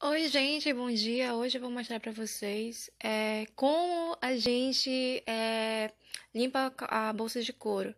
Oi, gente, bom dia. Hoje eu vou mostrar para vocês é, como a gente é, limpa a bolsa de couro.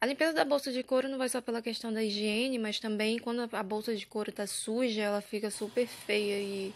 A limpeza da bolsa de couro não vai só pela questão da higiene, mas também quando a bolsa de couro tá suja, ela fica super feia e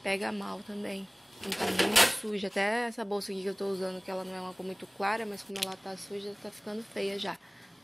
pega mal também. Então, muito suja. Até essa bolsa aqui que eu tô usando, que ela não é uma cor muito clara, mas como ela tá suja, tá ficando feia já.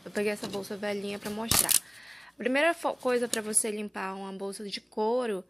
Eu peguei essa bolsa velhinha para mostrar. A primeira coisa para você limpar uma bolsa de couro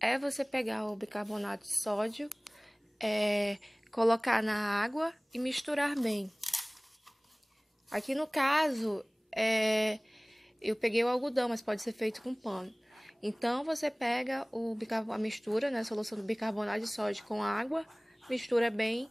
é você pegar o bicarbonato de sódio, é, colocar na água e misturar bem. Aqui no caso, é, eu peguei o algodão, mas pode ser feito com pano. Então você pega o a mistura, né, a solução do bicarbonato de sódio com água, mistura bem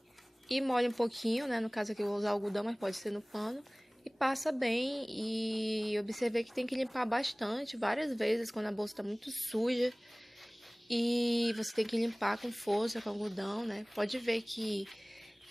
e molha um pouquinho, né, no caso aqui eu vou usar algodão, mas pode ser no pano, e passa bem e observei que tem que limpar bastante, várias vezes quando a bolsa está muito suja. E você tem que limpar com força, com algodão, né? Pode ver que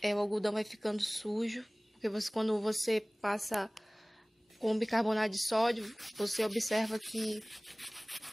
é, o algodão vai ficando sujo, porque você, quando você passa com bicarbonato de sódio, você observa que,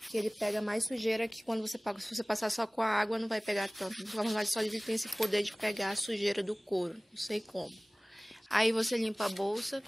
que ele pega mais sujeira que quando você se você passar só com a água não vai pegar tanto. O bicarbonato de sódio tem esse poder de pegar a sujeira do couro, não sei como. Aí você limpa a bolsa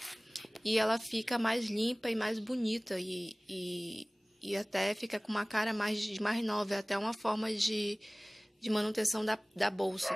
e ela fica mais limpa e mais bonita e, e e até fica com uma cara mais, mais nova, é até uma forma de, de manutenção da, da bolsa.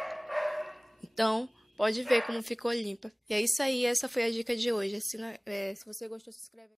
Então, pode ver como ficou limpa. E é isso aí, essa foi a dica de hoje. Assina, é, se você gostou, se inscreve.